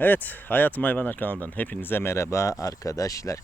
Evet, Hayat Hayvanlar kanalından hepinize merhaba arkadaşlar.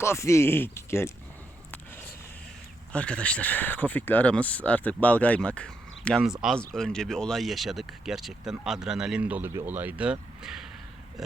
Kofik gel. Arkadaşlar, Kofik'le aramız artık balgaymak. Yalnız az önce bir olay yaşadık. Gerçekten adrenalin dolu bir olaydı. Ee,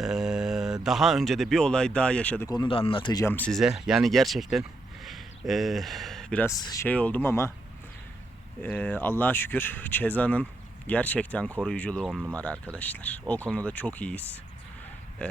daha önce de bir olay daha yaşadık. Onu da anlatacağım size. Yani gerçekten ee, biraz şey oldum ama ee, Allah'a şükür Ceza'nın gerçekten koruyuculuğu on numara arkadaşlar. O konuda çok iyiyiz. Ee,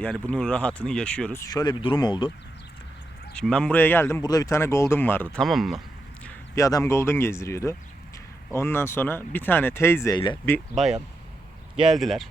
yani bunun rahatını yaşıyoruz. Şöyle bir durum oldu. Şimdi ben buraya geldim. Burada bir tane golden vardı tamam mı? Bir adam golden gezdiriyordu. Ondan sonra bir tane teyzeyle bir bayan geldiler.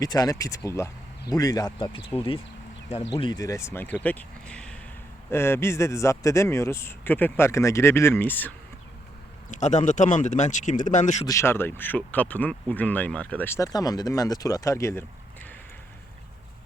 Bir tane pitbull'la. Bully ile hatta pitbull değil. Yani bully'ydi resmen köpek. Ee, biz dedi zapt edemiyoruz. Köpek parkına girebilir miyiz? Adam da tamam dedi ben çıkayım dedi. Ben de şu dışarıdayım. Şu kapının ucundayım arkadaşlar. Tamam dedim ben de tur atar gelirim.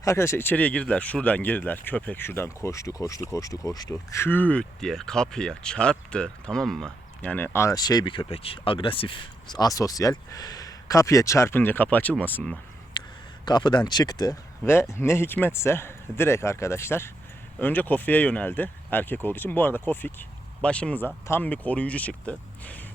Arkadaşlar içeriye girdiler. Şuradan girdiler. Köpek şuradan koştu, koştu, koştu, koştu. Küt diye kapıya çarptı. Tamam mı? Yani şey bir köpek. Agresif, asosyal. Kapıya çarpınca kapı açılmasın mı? Kapıdan çıktı ve ne hikmetse direkt arkadaşlar önce Kofi'ye yöneldi. Erkek olduğu için. Bu arada Kofik başımıza tam bir koruyucu çıktı.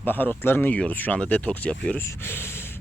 Bahar otlarını yiyoruz. Şu anda detoks yapıyoruz.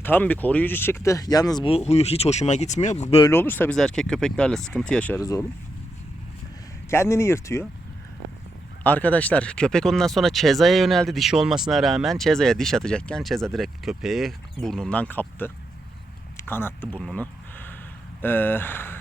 Tam bir koruyucu çıktı. Yalnız bu huyu hiç hoşuma gitmiyor. Böyle olursa biz erkek köpeklerle sıkıntı yaşarız oğlum. Kendini yırtıyor. Arkadaşlar köpek ondan sonra Çeza'ya yöneldi dişi olmasına rağmen Çeza'ya diş atacakken Çeza direkt köpeği burnundan kaptı. Kanattı burnunu. Ee,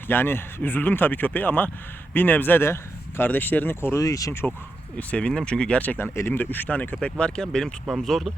yani üzüldüm tabii köpeği ama bir nebze de kardeşlerini koruduğu için çok sevindim. Çünkü gerçekten elimde 3 tane köpek varken benim tutmam zordu.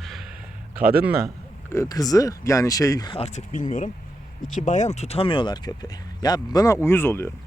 Kadınla kızı yani şey artık bilmiyorum. iki bayan tutamıyorlar köpeği. Ya bana uyuz oluyorum.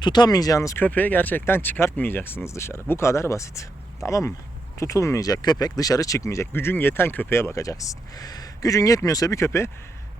Tutamayacağınız köpeği gerçekten çıkartmayacaksınız dışarı. Bu kadar basit. Tamam mı? Tutulmayacak köpek dışarı çıkmayacak. Gücün yeten köpeğe bakacaksın. Gücün yetmiyorsa bir köpeğe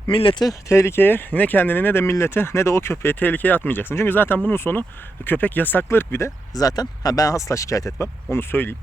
milleti tehlikeye ne kendini ne de milleti ne de o köpeği tehlikeye atmayacaksın. Çünkü zaten bunun sonu köpek yasaklı bir de zaten. Ha ben asla şikayet etmem. Onu söyleyeyim.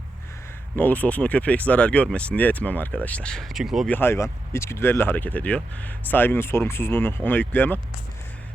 Ne olursa olsun o köpek zarar görmesin diye etmem arkadaşlar. Çünkü o bir hayvan. İçgüdüleriyle hareket ediyor. Sahibinin sorumsuzluğunu ona yükleyemem.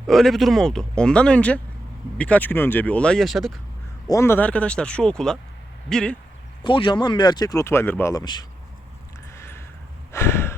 Öyle bir durum oldu. Ondan önce birkaç gün önce bir olay yaşadık. Onda da arkadaşlar şu okula biri kocaman bir erkek Rottweiler bağlamış.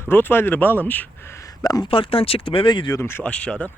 Rottweiler'ı bağlamış. Ben bu parktan çıktım eve gidiyordum şu aşağıdan.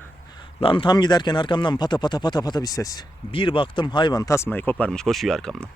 Lan tam giderken arkamdan pata pata pata pata bir ses. Bir baktım hayvan tasmayı koparmış koşuyor arkamdan.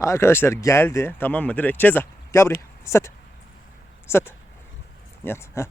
Arkadaşlar geldi tamam mı direkt ceza gel buraya sat sat yat heh.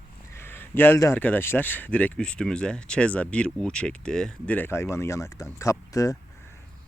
Geldi arkadaşlar direkt üstümüze Çeza bir U çekti direkt hayvanı yanaktan kaptı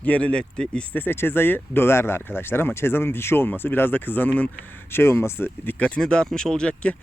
geriletti. İstese Çeza'yı döverdi arkadaşlar ama Çeza'nın dişi olması biraz da kızanının şey olması dikkatini dağıtmış olacak ki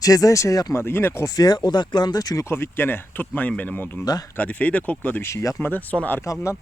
Çeza'ya şey yapmadı. Yine Kofi'ye odaklandı. Çünkü Kofik gene tutmayın beni modunda. Kadifeyi de kokladı bir şey yapmadı. Sonra arkamdan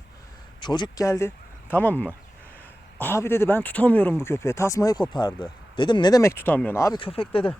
çocuk geldi. Tamam mı? Abi dedi ben tutamıyorum bu köpeği. Tasmayı kopardı. Dedim ne demek tutamıyorsun? Abi köpek dedi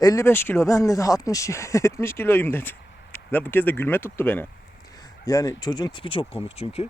55 kilo ben dedi 60 70 kiloyum dedi. Ya bu kez de gülme tuttu beni. Yani çocuğun tipi çok komik çünkü.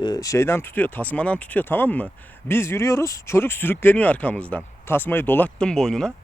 Ee, şeyden tutuyor, tasmadan tutuyor tamam mı? Biz yürüyoruz, çocuk sürükleniyor arkamızdan. Tasmayı dolattım boynuna.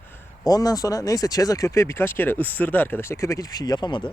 Ondan sonra neyse Çeza köpeği birkaç kere ısırdı arkadaşlar. Köpek hiçbir şey yapamadı.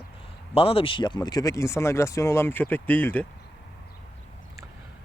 Bana da bir şey yapmadı. Köpek insan agresyonu olan bir köpek değildi.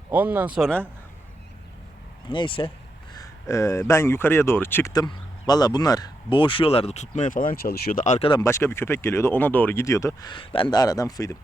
Ondan sonra neyse ee, ben yukarıya doğru çıktım. Valla bunlar boğuşuyorlardı, tutmaya falan çalışıyordu. Arkadan başka bir köpek geliyordu, ona doğru gidiyordu. Ben de aradan fıydım.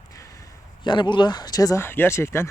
Yani burada Çeza gerçekten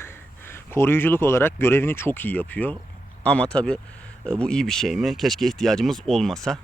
koruyuculuk olarak görevini çok iyi yapıyor. Ama tabi bu iyi bir şey mi? Keşke ihtiyacımız olmasa.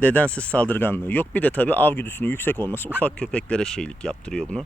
Dedensiz saldırganlığı yok. Bir de tabi av güdüsünün yüksek olması ufak köpeklere şeylik yaptırıyor bunu.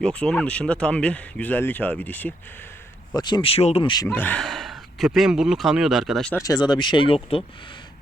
Yoksa onun dışında tam bir güzellik abidesi. Bakayım bir şey oldu mu şimdi? Köpeğin burnu kanıyordu arkadaşlar. Çeza'da bir şey yoktu.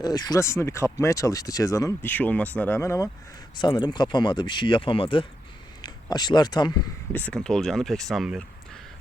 Ee, Şurasını bir kapmaya çalıştı Çeza'nın dişi olmasına rağmen ama sanırım kapamadı, bir şey yapamadı. Aşılar tam bir sıkıntı olacağını pek sanmıyorum.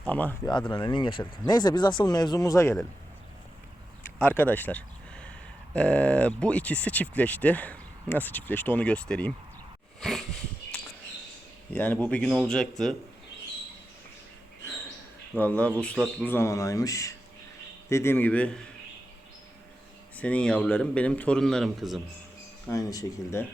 Ama bir adrenalin yaşadık. Neyse biz asıl mevzumuza gelelim. Arkadaşlar ee, bu ikisi çiftleşti. Nasıl çiftleşti onu göstereyim. Yani bu bir gün olacaktı. Vallahi vuslat bu zamanaymış. Dediğim gibi senin yavruların benim torunlarım kızım. Aynı şekilde.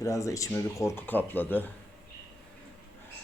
Biraz da içime bir korku kapladı.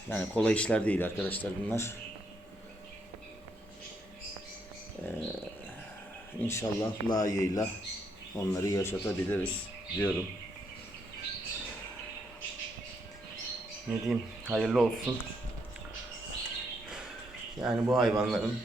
Yani kolay işler değil arkadaşlar bunlar. Ee, inşallah layığıyla onları yaşatabiliriz diyorum. Ne diyeyim? Hayırlı olsun. Yani bu hayvanların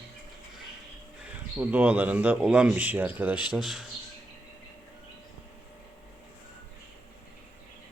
bu doğalarında olan bir şey arkadaşlar.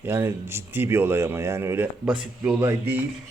Yani ciddi bir olay ama yani öyle basit bir olay değil.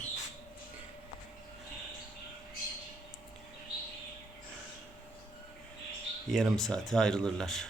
Yarım saate ayrılırlar.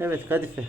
Evet Kadife.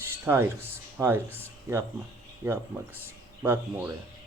Şşt, hayır kız. Hayır kız. Yapma. Yapma kız. Bakma oraya.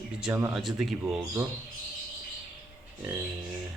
Bir canı acıdı gibi oldu. Ee,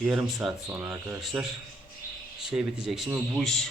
yarım saat sonra arkadaşlar şey bitecek. Şimdi bu iş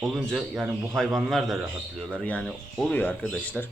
olunca yani bu hayvanlar da rahatlıyorlar. Yani oluyor arkadaşlar.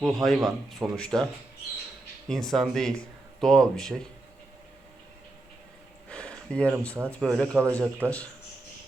Bu hayvan sonuçta insan değil. Doğal bir şey. Bir yarım saat böyle kalacaklar.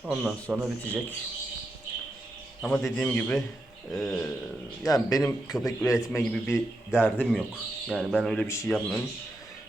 Ondan sonra bitecek. Ama dediğim gibi e, yani benim köpek üretme gibi bir derdim yok. Yani ben öyle bir şey yapmıyorum.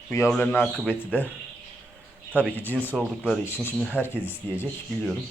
Bu yavruların akıbeti de tabii ki cins oldukları için şimdi herkes isteyecek biliyorum.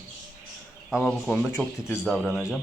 Ama bu konuda çok titiz davranacağım.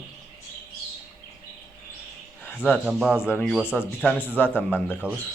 Zaten bazılarının yuvası az. Bir tanesi zaten bende kalır.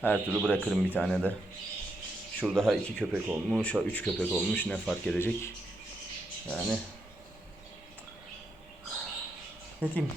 Her türlü bırakırım bir tane de. Şurada ha iki köpek olmuş, ha üç köpek olmuş ne fark edecek? Yani ne diyeyim?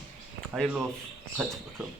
Hayırlı olsun. Hadi bakalım.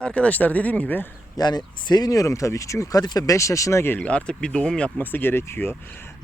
Arkadaşlar dediğim gibi yani seviniyorum tabii ki. Çünkü Kadife 5 yaşına geliyor. Artık bir doğum yapması gerekiyor.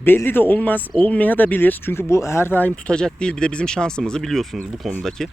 Belli de olmaz, olmaya da bilir. Çünkü bu her daim tutacak değil. Bir de bizim şansımızı biliyorsunuz bu konudaki.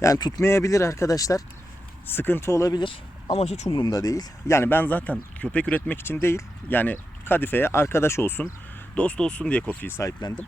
Yani tutmayabilir arkadaşlar. Sıkıntı olabilir. Ama hiç umurumda değil. Yani ben zaten köpek üretmek için değil. Yani Kadife'ye arkadaş olsun, dost olsun diye Kofi'yi sahiplendim.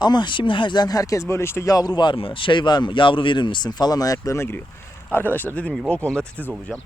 Ama şimdi herden herkes böyle işte yavru var mı, şey var mı, yavru verir misin falan ayaklarına giriyor. Arkadaşlar dediğim gibi o konuda titiz olacağım.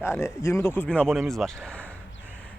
Yani 29 bin abonemiz var.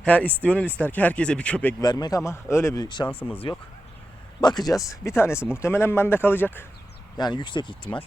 Her gönül ister ki herkese bir köpek vermek ama öyle bir şansımız yok. Bakacağız. Bir tanesi muhtemelen bende kalacak. Yani yüksek ihtimal.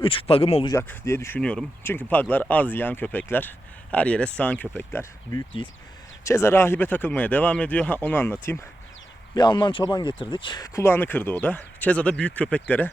3 pagım olacak diye düşünüyorum. Çünkü paglar az yiyen köpekler. Her yere sığan köpekler. Büyük değil. Ceza rahibe takılmaya devam ediyor. Ha, onu anlatayım. Bir Alman çoban getirdik. Kulağını kırdı o da. Ceza da büyük köpeklere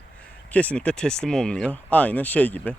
kesinlikle teslim olmuyor. Aynı şey gibi.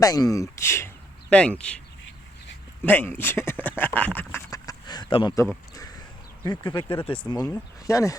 Bank. Bank. Bank. tamam tamam. Büyük köpeklere teslim olmuyor. Yani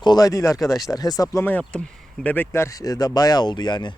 kolay değil arkadaşlar. Hesaplama yaptım. Bebekler e, de bayağı oldu yani.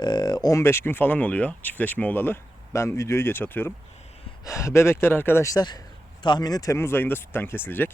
E, 15 gün falan oluyor çiftleşme olalı. Ben videoyu geç atıyorum. Bebekler arkadaşlar tahmini Temmuz ayında sütten kesilecek.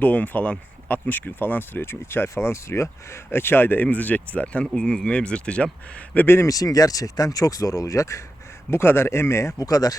Doğum falan 60 gün falan sürüyor çünkü 2 ay falan sürüyor. 2 ayda emzirecekti zaten. Uzun uzun emzirteceğim. Ve benim için gerçekten çok zor olacak. Bu kadar emeğe, bu kadar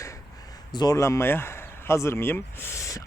zorlanmaya hazır mıyım?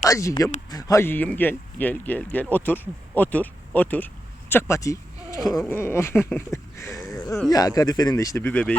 Acıyım, hacıyım gel, gel, gel, gel. Otur, otur, otur. Çak pati. ya Kadife'nin de işte bir bebeği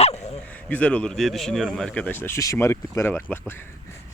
güzel olur diye düşünüyorum arkadaşlar. Şu şımarıklıklara bak, bak, bak.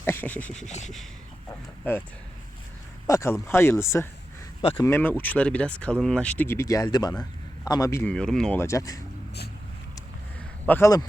evet. Bakalım hayırlısı. Bakın meme uçları biraz kalınlaştı gibi geldi bana. Ama bilmiyorum ne olacak. Bakalım.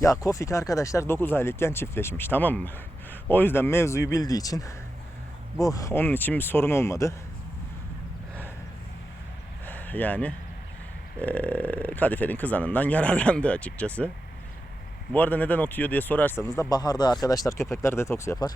Ya Kofik arkadaşlar 9 aylıkken çiftleşmiş tamam mı? O yüzden mevzuyu bildiği için bu onun için bir sorun olmadı. Yani eee Kadife'nin kızanından yararlandı açıkçası. Bu arada neden ot yiyor diye sorarsanız da baharda arkadaşlar köpekler detoks yapar.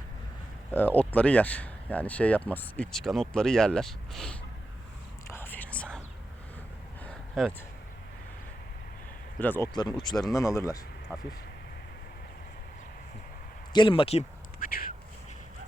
Eee, otları yer. Yani şey yapmaz. İlk çıkan otları yerler. Aferin sana. Evet. Biraz otların uçlarından alırlar. Hafif. Gelin bakayım.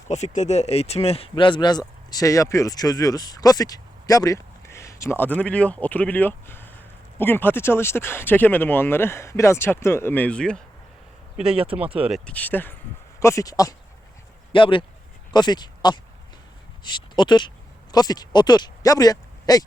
Kofik'le de eğitimi biraz biraz şey yapıyoruz, çözüyoruz. Kofik gel buraya. Şimdi adını biliyor, oturu biliyor. Bugün pati çalıştık. Çekemedim o anları. Biraz çaktı mevzuyu. Bir de yatı matı öğrettik işte. Kofik al. Gel buraya. Kofik al. Şşt, otur. Kofik otur. Gel buraya. Hey.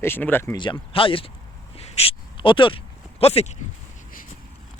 Peşini bırakmayacağım. Hayır. Şşt, otur. Kofik.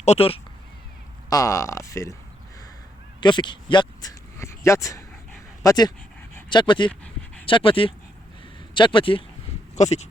Otur. Aferin. Köfik yat. Yat. Pati. Çak pati. Çak pati. Çak pati. Kofik.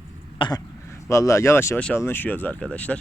Vallahi yavaş yavaş alınışıyoruz arkadaşlar.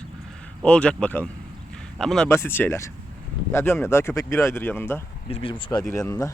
Olacak bakalım. Ya bunlar basit şeyler. Ya diyorum ya daha köpek bir aydır yanımda. Bir, bir buçuk aydır yanında.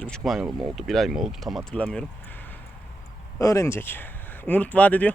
Bir buçuk ay mı oldu? Bir ay mı oldu? Tam hatırlamıyorum. Öğrenecek. Umut vaat ediyor.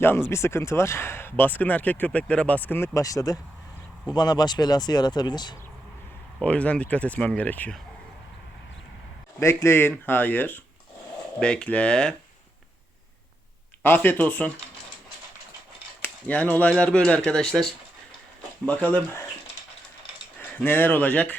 Yalnız bir sıkıntı var. Baskın erkek köpeklere baskınlık başladı. Bu bana baş belası yaratabilir. O yüzden dikkat etmem gerekiyor. Bekleyin. Hayır. Bekle. Afiyet olsun. Yani olaylar böyle arkadaşlar. Bakalım neler olacak.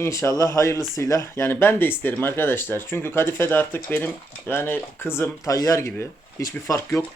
İnşallah hayırlısıyla. Yani ben de isterim arkadaşlar. Çünkü Kadife de artık benim yani kızım Tayyar gibi. Hiçbir fark yok.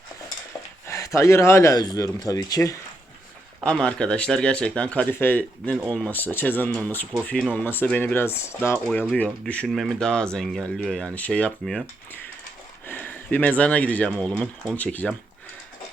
Tayyar'ı hala özlüyorum tabii ki. Ama arkadaşlar gerçekten Kadife'nin olması, Cezan'ın olması, Kofi'nin olması beni biraz daha oyalıyor. Düşünmemi daha az engelliyor yani şey yapmıyor. Bir mezarına gideceğim oğlumun. Onu çekeceğim.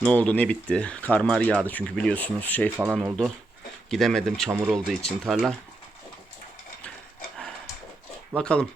Ne oldu ne bitti. Karmar yağdı çünkü biliyorsunuz şey falan oldu. Gidemedim çamur olduğu için tarla. Bakalım.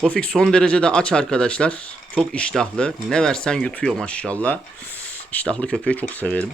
Kofik son derecede aç arkadaşlar. Çok iştahlı. Ne versen yutuyor maşallah. İştahlı köpeği çok severim.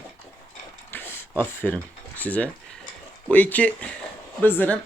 Aferin size. Bu iki bızırın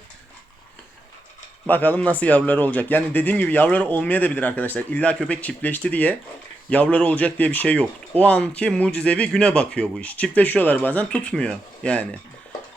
bakalım nasıl yavruları olacak. Yani dediğim gibi yavruları olmaya da bilir arkadaşlar. İlla köpek çiftleşti diye yavruları olacak diye bir şey yok. O anki mucizevi güne bakıyor bu iş. Çiftleşiyorlar bazen tutmuyor yani.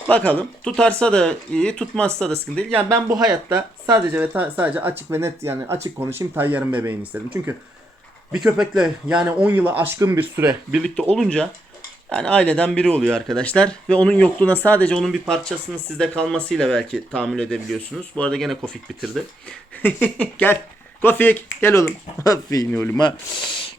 Bakalım tutarsa da iyi tutmazsa da sıkıntı değil. Yani ben bu hayatta sadece ve sadece açık ve net yani açık konuşayım Tayyar'ın bebeğini istedim. Çünkü bir köpekle yani 10 yılı aşkın bir süre birlikte olunca yani aileden biri oluyor arkadaşlar. Ve onun yokluğuna sadece onun bir parçasının sizde kalmasıyla belki tahammül edebiliyorsunuz. Bu arada gene Kofik bitirdi. gel. Kofik gel oğlum. Aferin oğlum ha.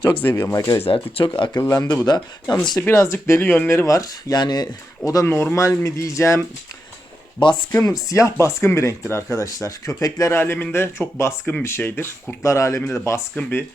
Çok seviyorum arkadaşlar. Artık çok akıllandı bu da. Yalnız işte birazcık deli yönleri var. Yani o da normal mi diyeceğim. Baskın, siyah baskın bir renktir arkadaşlar. Köpekler aleminde çok baskın bir şeydir. Kurtlar aleminde de baskın bir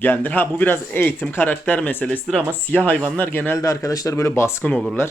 gendir. Ha bu biraz eğitim, karakter meselesidir ama siyah hayvanlar genelde arkadaşlar böyle baskın olurlar.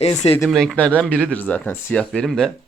En sevdiğim renklerden biridir zaten siyah benim de.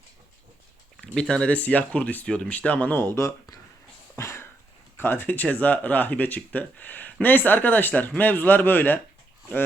Bir tane de siyah kurd istiyordum işte ama ne oldu? Kadir ceza rahibe çıktı. Neyse arkadaşlar mevzular böyle. Ee,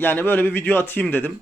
yani böyle bir video atayım dedim.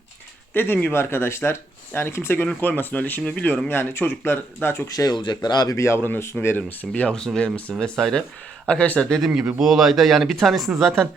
Dediğim gibi arkadaşlar yani kimse gönül koymasın öyle. Şimdi biliyorum yani çocuklar daha çok şey olacaklar. Abi bir yavrunun üstünü verir misin? Bir yavrusunu verir misin? Vesaire. Arkadaşlar dediğim gibi bu olayda yani bir tanesini zaten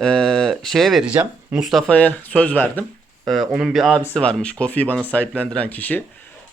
e, şeye vereceğim. Mustafa'ya söz verdim. E, onun bir abisi varmış. Kofi'yi bana sahiplendiren kişi.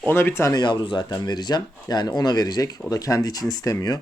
Ona bir tane yavru zaten vereceğim. Yani ona verecek. O da kendi için istemiyor.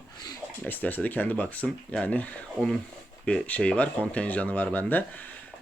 İsterse de kendi baksın. Yani onun bir şeyi var. Kontenjanı var bende.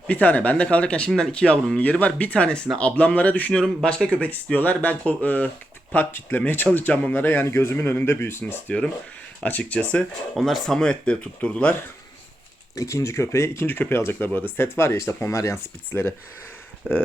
Bir tane bende kalırken şimdiden iki yavrunun yeri var. Bir tanesini ablamlara düşünüyorum. Başka köpek istiyorlar. Ben e, pak kitlemeye çalışacağım onlara. Yani gözümün önünde büyüsün istiyorum. Açıkçası. Onlar Samoyed'de tutturdular. İkinci köpeği. ikinci köpeği alacaklar bu arada. Set var ya işte Pomeranian Spitz'leri. Ee,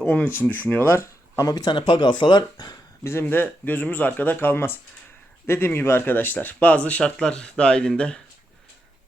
onun için düşünüyorlar. Ama bir tane pag alsalar bizim de gözümüz arkada kalmaz. Dediğim gibi arkadaşlar bazı şartlar dahilinde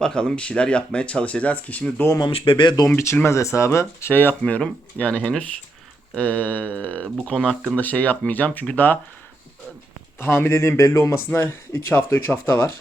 bakalım bir şeyler yapmaya çalışacağız ki şimdi doğmamış bebeğe don biçilmez hesabı şey yapmıyorum yani henüz Ee, bu konu hakkında şey yapmayacağım çünkü daha e, hamileliğin belli olmasına 2 hafta 3 hafta var.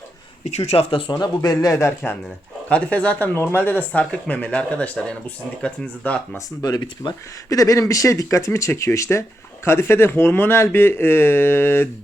2-3 hafta sonra bu belli eder kendini. Kadife zaten normalde de sarkık memeli arkadaşlar. Yani bu sizin dikkatinizi dağıtmasın. Böyle bir tipi var. Bir de benim bir şey dikkatimi çekiyor işte. Kadife'de hormonal bir e,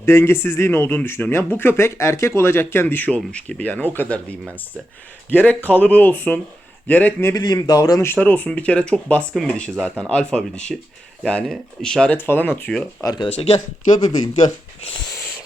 dengesizliğin olduğunu düşünüyorum. Yani bu köpek erkek olacakken dişi olmuş gibi. Yani o kadar diyeyim ben size. Gerek kalıbı olsun, gerek ne bileyim davranışları olsun. Bir kere çok baskın bir dişi zaten. Alfa bir dişi. Yani işaret falan atıyor arkadaşlar. Gel, gel bebeğim gel.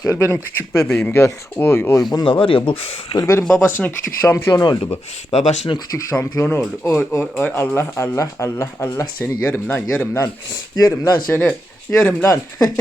Gel benim küçük bebeğim gel. Oy oy bununla var ya bu böyle benim babasının küçük şampiyonu oldu bu. Babasının küçük şampiyonu oldu. Oy oy oy Allah Allah Allah Allah seni yerim lan yerim lan. Yerim lan seni. Yerim lan.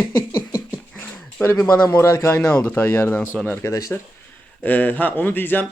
böyle bir bana moral kaynağı oldu Tayyar'dan sonra arkadaşlar. Ee, ha onu diyeceğim.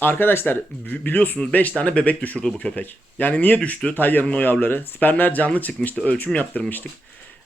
Arkadaşlar bi- biliyorsunuz 5 tane bebek düşürdü bu köpek. Yani niye düştü Tayyar'ın o yavruları? Spermler canlı çıkmıştı. Ölçüm yaptırmıştık.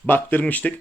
Baktırmıştık.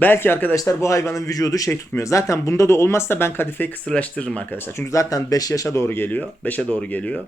Belki arkadaşlar bu hayvanın vücudu şey tutmuyor. Zaten bunda da olmazsa ben kadifeyi kısırlaştırırım arkadaşlar. Çünkü zaten 5 yaşa doğru geliyor. 5'e doğru geliyor.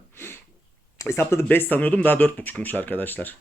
Hesapladı 5 sanıyordum daha 4,5'muş arkadaşlar.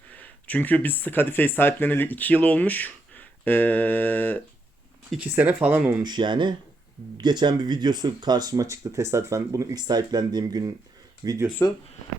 Çünkü biz kadifeyi sahipleneli 2 yıl olmuş. 2 sene falan olmuş yani. geçen bir videosu karşıma çıktı tesadüfen. Bunu ilk sahiplendiğim gün videosu.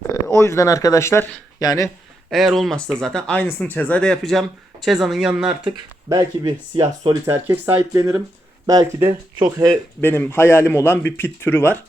Ee, o yüzden arkadaşlar yani eğer olmazsa zaten aynısını Ceza'da yapacağım. Ceza'nın yanına artık belki bir siyah solit erkek sahiplenirim. Belki de çok he, benim hayalim olan bir pit türü var.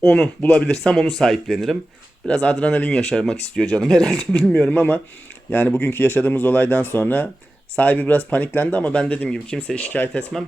Onu bulabilirsem onu sahiplenirim. Biraz adrenalin yaşamak istiyor canım herhalde bilmiyorum ama yani bugünkü yaşadığımız olaydan sonra sahibi biraz paniklendi ama ben dediğim gibi kimseye şikayet etmem.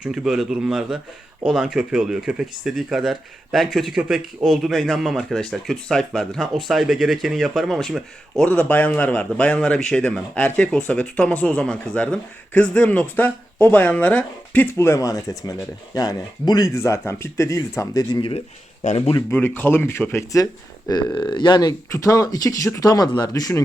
Çünkü böyle durumlarda olan köpeği oluyor. Köpek istediği kadar. Ben kötü köpek olduğuna inanmam arkadaşlar. Kötü sahip vardır. Ha o sahibe gerekeni yaparım ama şimdi orada da bayanlar vardı. Bayanlara bir şey demem. Erkek olsa ve tutamasa o zaman kızardım. Kızdığım nokta o bayanlara pitbull emanet etmeleri. Yani bully'di zaten. Pit de değildi tam dediğim gibi. Yani bully böyle kalın bir köpekti. Ee, yani tuta, iki kişi tutamadılar. Düşünün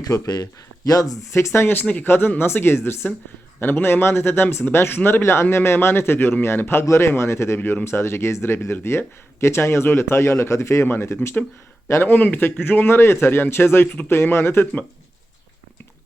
köpeği. Ya 80 yaşındaki kadın nasıl gezdirsin? Yani bunu emanet eden misin? Ben şunları bile anneme emanet ediyorum yani. Paglara emanet edebiliyorum sadece gezdirebilir diye. Geçen yaz öyle Tayyar'la Kadife'ye emanet etmiştim. Yani onun bir tek gücü onlara yeter. Yani Çeza'yı tutup da emanet etme.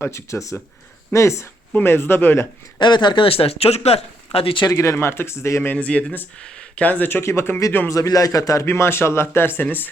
Açıkçası. Neyse bu mevzu da böyle. Evet arkadaşlar çocuklar hadi içeri girelim artık. Siz de yemeğinizi yediniz. Kendinize çok iyi bakın. Videomuza bir like atar bir maşallah derseniz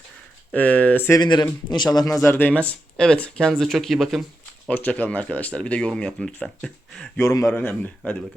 eee, sevinirim. İnşallah nazar değmez. Evet kendinize çok iyi bakın. Hoşçakalın arkadaşlar. Bir de yorum yapın lütfen. Yorumlar önemli. Hadi bakalım.